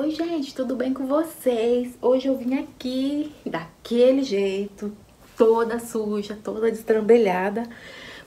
Oi, gente, tudo bem com vocês? Hoje eu vim aqui daquele jeito, toda suja, toda destrambelhada,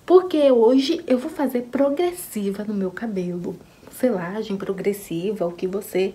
porque hoje eu vou fazer progressiva no meu cabelo. Selagem progressiva, o que você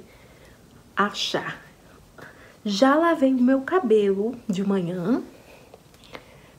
achar. Já lavei o meu cabelo de manhã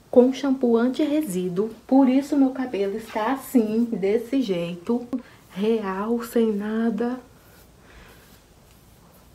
com shampoo anti-resíduo, por isso meu cabelo está assim, desse jeito, real, sem nada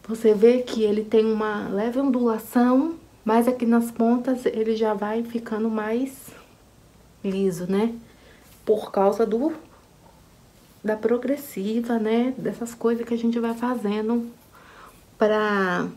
você vê que ele tem uma leve ondulação, mas aqui nas pontas ele já vai ficando mais liso, né? Por causa do da progressiva, né? Dessas coisas que a gente vai fazendo pra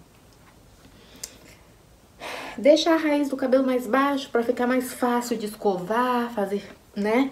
deixar a raiz do cabelo mais baixo, pra ficar mais fácil de escovar, fazer, né?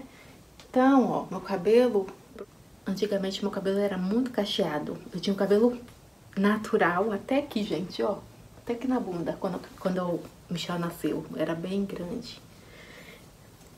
Então, ó, meu cabelo... Antigamente meu cabelo era muito cacheado. Eu tinha um cabelo natural, até aqui, gente, ó. Até aqui na bunda, quando, quando o Michel nasceu, era bem grande.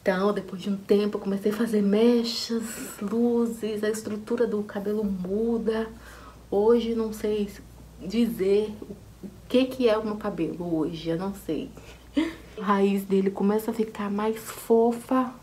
Então, depois de um tempo, eu comecei a fazer mechas, luzes, a estrutura do cabelo muda. Hoje, não sei dizer o que que é o meu cabelo hoje, eu não sei. A raiz dele começa a ficar mais fofa,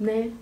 né?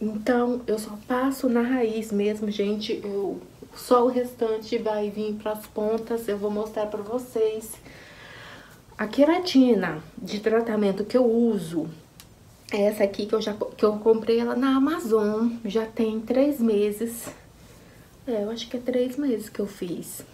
Então, eu só passo na raiz mesmo, gente. Eu, só o restante vai vir para as pontas. Eu vou mostrar para vocês. A queratina de tratamento que eu uso é essa aqui que eu já que eu comprei ela na Amazon. Já tem três meses. É, eu acho que é três meses que eu fiz.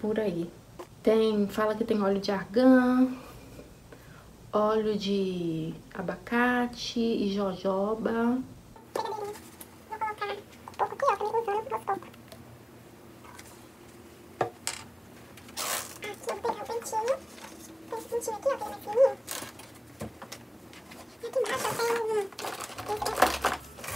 Por aí. Tem, fala que tem óleo de argan, óleo de abacate e jojoba. Vou colocar um pouco aqui, ó, também usando aos poucos. Aqui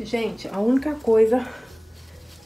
Gente, a única coisa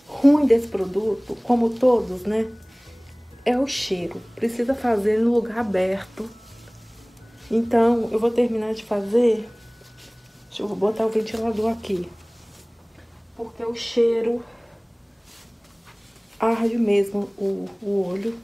ruim desse produto, como todos, né? É o cheiro. Precisa fazer no lugar aberto. Então, eu vou terminar de fazer. Deixa eu botar o ventilador aqui. Porque o cheiro arde mesmo o, o olho.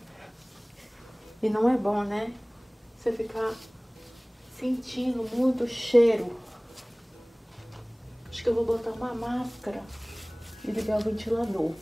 E não é bom, né? Você ficar sentindo muito cheiro que eu vou botar uma máscara e ligar o ventilador.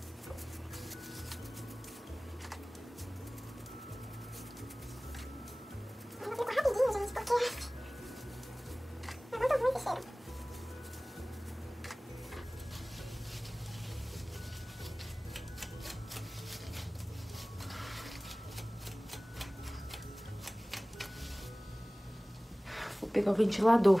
Vou pegar o ventilador.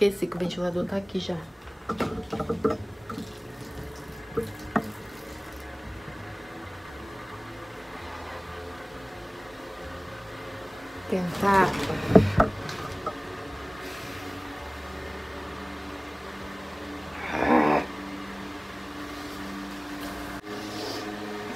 Esqueci que o ventilador tá aqui já. Tentar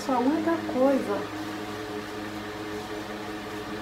é a única coisa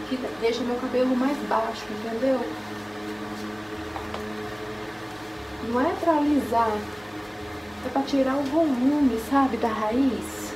que deixa meu cabelo mais baixo, entendeu? Não é pra alisar, é pra tirar o volume, sabe, da raiz.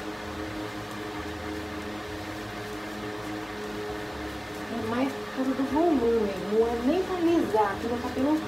É mais por causa do volume, não é nem pra alisar, porque meu cabelo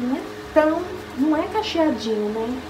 não é tão, não é cacheadinho, né?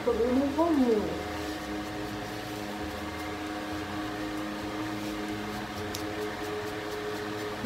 O problema é o volume.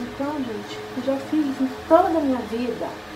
Então, gente, já fiz em toda a minha vida.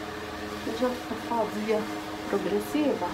Fazia progressiva.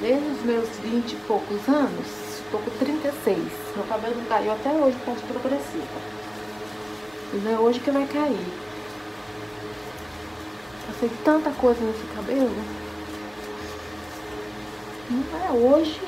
Desde os meus 20 e poucos anos. Estou com 36. Meu cabelo não caiu até hoje por causa progressiva. E não é hoje que vai cair. Passei tanta coisa nesse cabelo. Não é hoje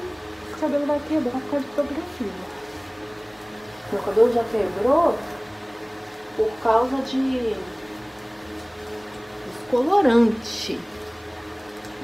que o cabelo vai quebrar por causa de progressiva. Meu cabelo já quebrou por causa de descolorante.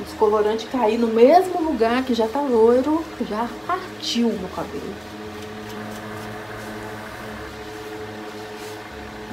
Descolorante cair no mesmo lugar que já tá loiro, já partiu meu cabelo.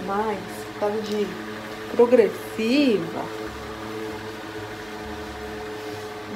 Mas, por causa de progressiva,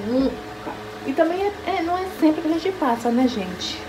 nunca. E também é, é, não é sempre que a gente passa, né, gente?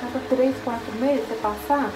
Cada três, quatro meses você passar,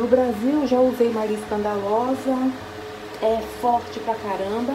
No Brasil já usei Maria Escandalosa, é forte pra caramba.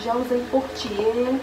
Já usei Portier.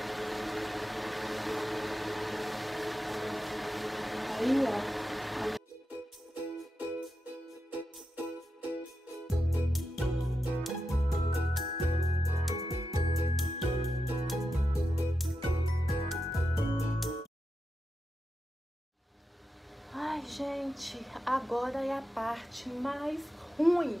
Gente, agora é a parte mais ruim.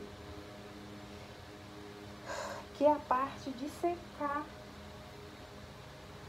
Que é a parte de secar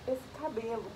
esse cabelo.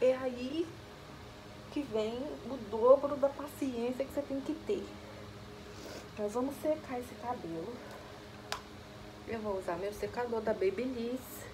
É aí que vem o dobro da paciência que você tem que ter. Nós vamos secar esse cabelo. Eu vou usar meu secador da Babyliss.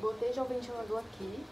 Botei já o ventilador aqui.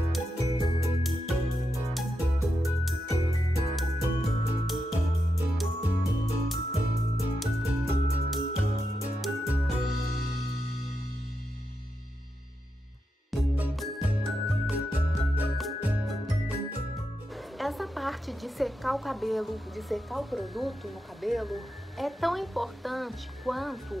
Secar o cabelo, de secar o produto no cabelo, é tão importante quanto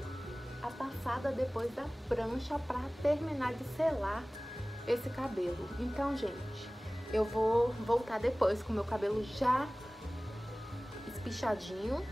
a passada depois da prancha para terminar de selar esse cabelo. Então, gente, eu vou voltar depois com o meu cabelo já espichadinho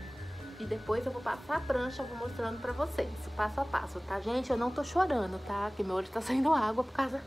e depois eu vou passar a prancha, vou mostrando pra vocês, passo a passo, tá, gente? Eu não tô chorando, tá? Que meu olho tá saindo água por causa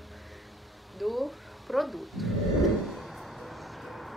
do produto.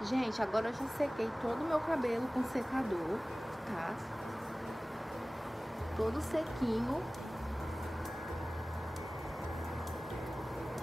Gente, agora eu já sequei todo o meu cabelo com secador, tá? Todo sequinho.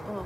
Ó.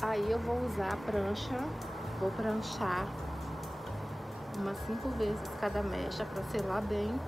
Aí eu vou usar a prancha, vou pranchar umas cinco vezes cada mecha pra selar bem.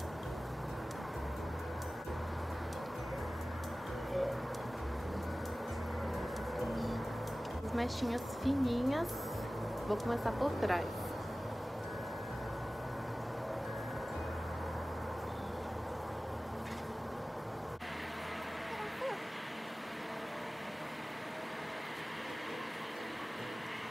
Mechinhas fininhas. Vou começar por trás.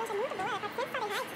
É muito boa, 400 Fahrenheit.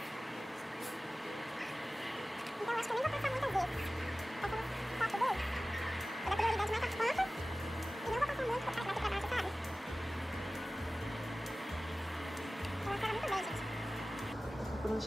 Então acho que eu nem vou passar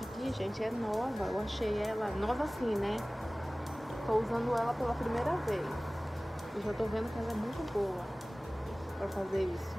aqui, gente, é nova. Eu achei ela nova assim, né? Tô usando ela pela primeira vez. E já tô vendo que ela é muito boa pra fazer isso.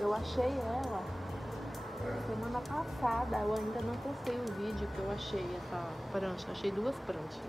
Eu achei ela semana passada, eu ainda não postei o vídeo que eu achei essa prancha. Achei duas pranchas.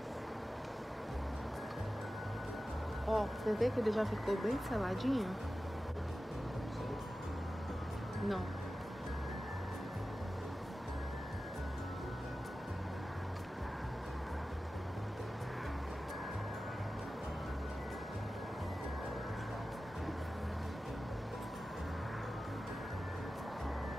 Ó, você vê que ele já ficou bem seladinho? Não.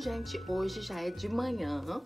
Gente, hoje já é de manhã.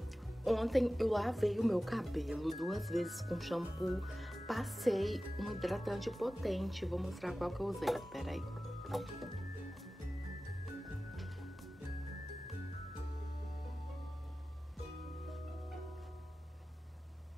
Ontem eu lavei o meu cabelo duas vezes com shampoo. Passei um hidratante potente. Vou mostrar qual que eu usei. Peraí.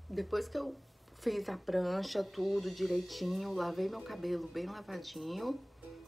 Depois que eu fiz a prancha, tudo direitinho, lavei meu cabelo bem lavadinho,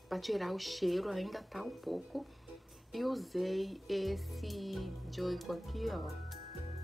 pra tirar o cheiro, ainda tá um pouco. E usei esse Joico aqui, ó,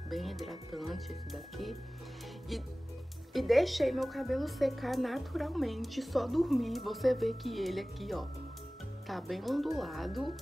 bem hidratante esse daqui. E, e deixei meu cabelo secar naturalmente, só dormir. Você vê que ele aqui, ó, tá bem ondulado,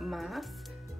mas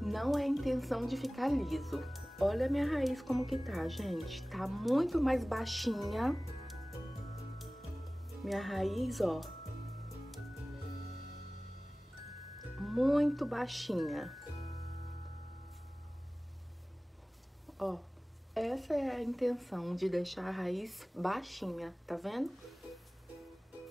não é intenção de ficar liso. Olha a minha raiz como que tá, gente. Tá muito mais baixinha. Minha raiz, ó. Muito baixinha. Ó, essa é a intenção de deixar a raiz baixinha, tá vendo?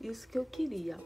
Isso que eu queria.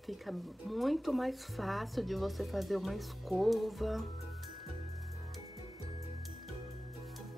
Fica muito mais fácil de você fazer uma escova.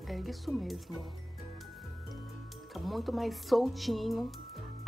É isso mesmo, ó. Fica muito mais soltinho.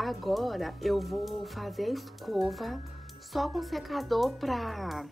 Agora eu vou fazer a escova só com secador pra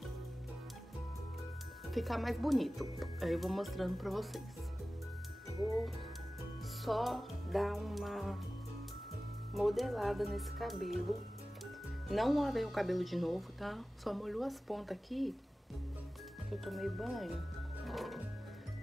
ficar mais bonito. Aí eu vou mostrando pra vocês. Vou só dar uma modelada nesse cabelo. Não lavei o cabelo de novo, tá? Só molhou as pontas aqui, que eu tomei banho.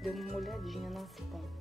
Deu uma molhadinha nas pontas.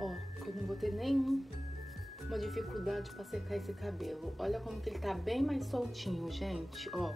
Ó, eu não vou ter nenhuma dificuldade pra secar esse cabelo. Olha como que ele tá bem mais soltinho, gente, ó.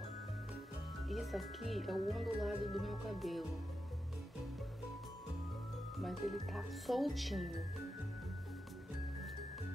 Isso aqui é o ondulado do meu cabelo. Mas ele tá soltinho.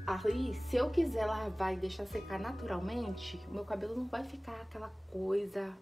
Aí, se eu quiser lavar e deixar secar naturalmente, o meu cabelo não vai ficar aquela coisa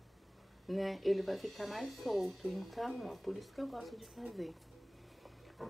né? Ele vai ficar mais solto. Então, ó, por isso que eu gosto de fazer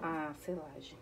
a selagem.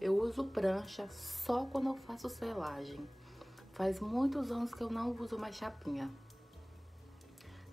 Eu uso prancha só quando eu faço selagem. Faz muitos anos que eu não uso mais chapinha.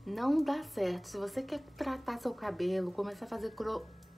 Não dá certo. Se você quer tratar seu cabelo, começar a fazer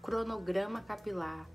cronograma capilar,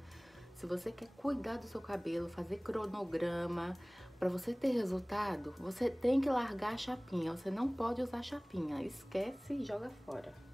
se você quer cuidar do seu cabelo, fazer cronograma, para você ter resultado, você tem que largar a chapinha. Você não pode usar chapinha. Esquece e joga fora.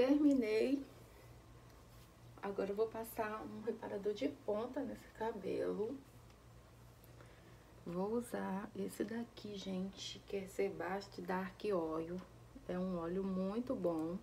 Terminei. Agora eu vou passar um reparador de ponta nesse cabelo. Vou usar esse daqui, gente, que é Sebast Dark Oil. É um óleo muito bom,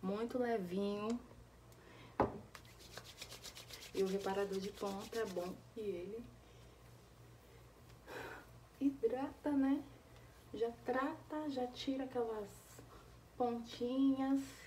muito levinho. E o reparador de ponta é bom e ele hidrata, né? Já trata, já tira aquelas pontinhas,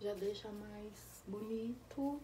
já deixa mais bonito.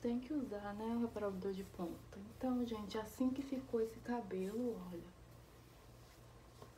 Tem que usar, né, o reparador de ponta. Então, gente, assim que ficou esse cabelo, olha.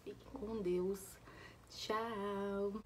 Fique com Deus. Tchau.